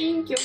Thank you.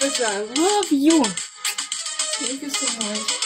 Because I love you. Thank you so much.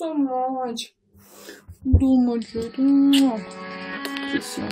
so much. Do much. Kiss you.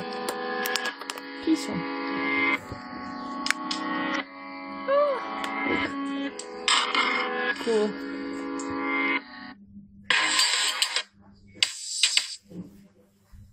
Kiss you. Cool.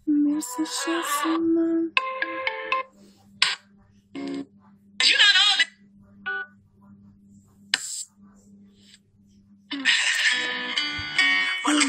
Merci, chère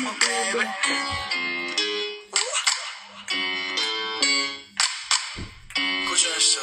Chassaman. Escucha esto.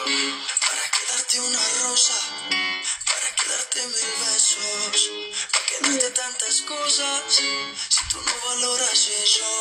Para quedarte una rosa, para quedarte mil besos, para quedarte tantas cosas. Si tú no valoras eso,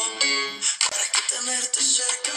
para que tenerte cerca,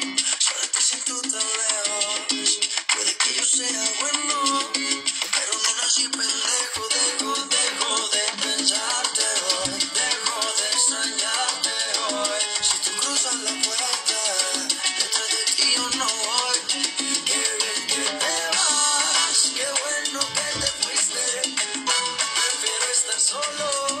solo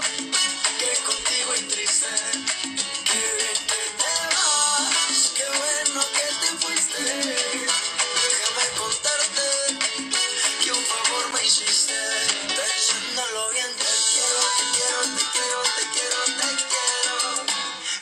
que contigo y triste. Qué bien que te vas, qué bueno que te fuiste. Déjame contarte que un favor me hiciste. Pensándolo bien, te quiero, te quiero, te quiero, te quiero, te quiero.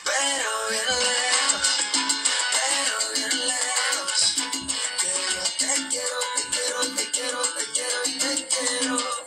Pero bien lejos, pero bien lejos. Que te quiero, te quiero, te quiero, te quiero y te quiero.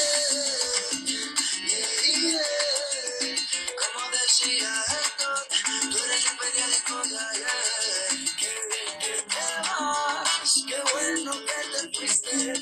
lo que te fuiste.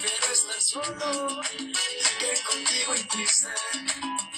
Prefiero estar solo que contigo y triste.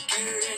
Que